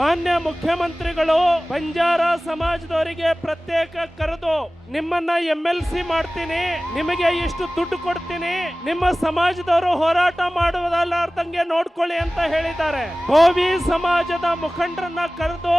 ಮಾನ್ಯ ಮುಖ್ಯಮಂತ್ರಿಗಳು, ಬಂಜಾರ ಸಮಾಜದವರಿಗೆ ಪ್ರತ್ಯೇಕ ಕರೆದು ನಿಮ್ಮನ್ನ ಎಂ ಎಲ್ ಸಿ ಮಾಡ್ತೀನಿ, ನಿಮಗೆ ಇಷ್ಟು ದುಡ್ಡು ಕೊಡ್ತೀನಿ, ನಿಮ್ಮ ಸಮಾಜದವರು ಹೋರಾಟ ಮಾಡುವುದಲ್ಲಾರ್ದಂಗೆ ನೋಡ್ಕೊಳ್ಳಿ ಅಂತ ಹೇಳಿದ್ದಾರೆ. ಭೋವಿ ಸಮಾಜದ ಮುಖಂಡರನ್ನ ಕರೆದು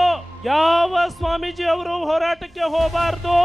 ಯಾವ ಸ್ವಾಮೀಜಿ ಅವರು ಹೋರಾಟಕ್ಕೆ ಹೋಗಬಾರ್ದು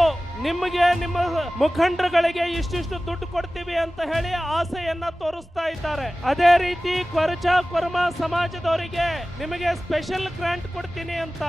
ನಿಮಗೆ ನಿಮ್ಮ ಮುಖಂಡರುಗಳಿಗೆ ಇಷ್ಟಿಷ್ಟು ದುಡ್ಡು ಕೊಡ್ತೀವಿ ಅಂತ ಹೇಳಿ ಆಸೆಯನ್ನ ತೋರಿಸ್ತಾ ಇದ್ದಾರೆ. ಅದೇ ರೀತಿ ಕೊರಚ ಕೊರ್ಮ ಸಮಾಜದವರಿಗೆ ನಿಮಗೆ ಸ್ಪೆಷಲ್ ಗ್ರಾಂಟ್ ಕೊಡ್ತೀನಿ ಅಂತ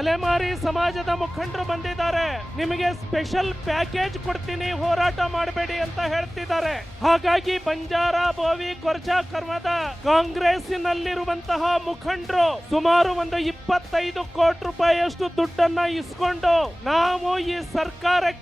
ಅಲೆಮಾರಿ ಸಮಾಜದ ಮುಖಂಡರು ಬಂದಿದ್ದಾರೆ. ನಿಮಗೆ ಸ್ಪೆಷಲ್ ಪ್ಯಾಕೇಜ್ ಕೊಡ್ತೀನಿ, ಹೋರಾಟ ಮಾಡಬೇಡಿ ಅಂತ ಹೇಳ್ತಿದ್ದಾರೆ. ಹಾಗಾಗಿ ಬಂಜಾರ, ಬೋವಿ ಕೊರಚ ಕರ್ಮದ ಕಾಂಗ್ರೆಸ್ಸಿನಲ್ಲಿರುವಂತಹ ಮುಖಂಡರು ಸುಮಾರು ಒಂದು ಇಪ್ಪತ್ತೈದು ಕೋಟಿ ರೂಪಾಯಿಯಷ್ಟು ದುಡ್ಡನ್ನ ಇಸ್ಕೊಂಡು ನಾವು ಈ ಸರ್ಕಾರಕ್ಕೆ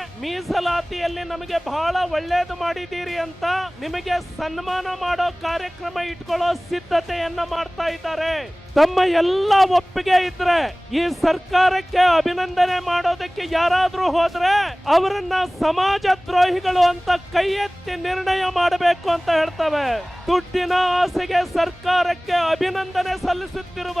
ಮೀಸಲಾತಿಯಲ್ಲಿ ನಮಗೆ ಬಹಳ ಒಳ್ಳೇದು ಮಾಡಿದ್ದೀರಿ ಅಂತ ನಿಮಗೆ ಸನ್ಮಾನ ಮಾಡೋ ಕಾರ್ಯಕ್ರಮ ಇಟ್ಕೊಳ್ಳೋ ಸಿದ್ಧತೆಯನ್ನ ಮಾಡ್ತಾ ಇದ್ದಾರೆ. ತಮ್ಮ ಎಲ್ಲ ಒಪ್ಪಿಗೆ ಇದ್ರೆ ಈ ಸರ್ಕಾರಕ್ಕೆ ಅಭಿನಂದನೆ ಮಾಡೋದಕ್ಕೆ ಯಾರಾದ್ರೂ ಹೋದ್ರೆ ಅವರನ್ನ ಸಮಾಜ ದ್ರೋಹಿಗಳು ಅಂತ ಕೈ ಎತ್ತಿ ನಿರ್ಣಯ ಮಾಡಬೇಕು ಅಂತ ಹೇಳ್ತವೆ. ದುಡ್ಡಿನ ಆಸೆಗೆ ಸರ್ಕಾರಕ್ಕೆ ಅಭಿನಂದನೆ ಸಲ್ಲಿಸುತ್ತಿರುವ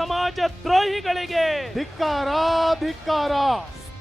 ಸಮಾಜ ದ್ರೋಹಿಗಳಿಗೆ ಧಿಕ್ಕಾರ ಧಿಕ್ಕಾರ.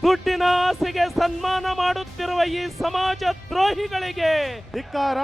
ದುಡ್ಡಿನ ಆಸೆಗೆ ಸನ್ಮಾನ ಮಾಡುತ್ತಿರುವ ಈ ಸಮಾಜ ದ್ರೋಹಿಗಳಿಗೆ ಧಿಕ್ಕಾರ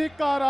ಧಿಕ್ಕಾರ.